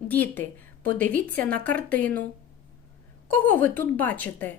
Діти, подивіться на картину. Кого ви тут бачите?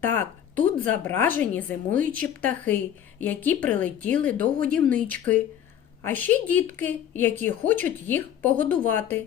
Так, тут зображені зимуючі птахи, які прилетіли до годівнички, а ще дітки, які хочуть їх погодувати.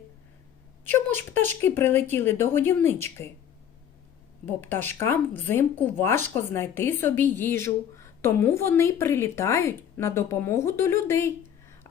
Чому ж пташки прилетіли до годівнички? Бо пташкам взимку важко знайти собі їжу, тому вони прилітають на допомогу до людей.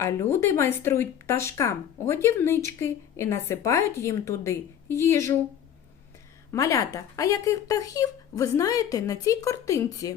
А люди майструють пташкам годівнички і насипають їм туди їжу. Малята, а яких птахів ви знаєте на цій картинці?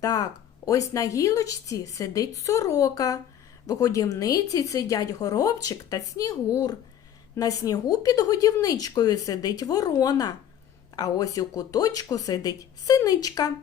Так, ось на гілочці сидить сорока, в годівниці сидять горобчик та снігур. На снігу під годівничкою сидить ворона, а ось у куточку сидить синичка.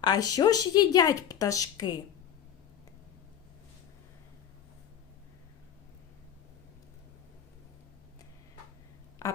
А що ж їдять пташки?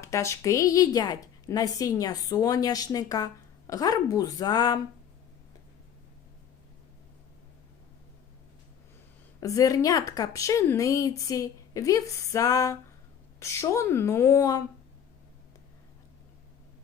Пташки їдять насіння соняшника, гарбуза, зернятка пшениці, вівса, пшоно.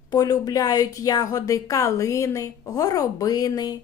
Полюбляють ягоди калини, горобини,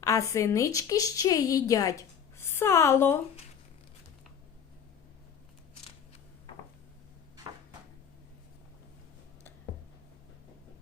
а синички ще їдять сало.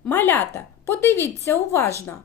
Малята, подивіться уважно.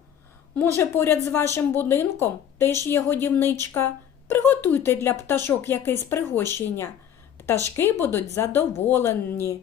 Може, поряд з вашим будинком теж є годівничка. Приготуйте для пташок якесь пригощення. Пташки будуть задоволені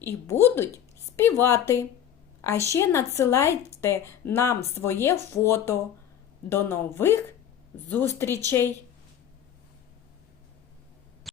і будуть співати. А ще надсилайте нам своє фото. До нових зустрічей!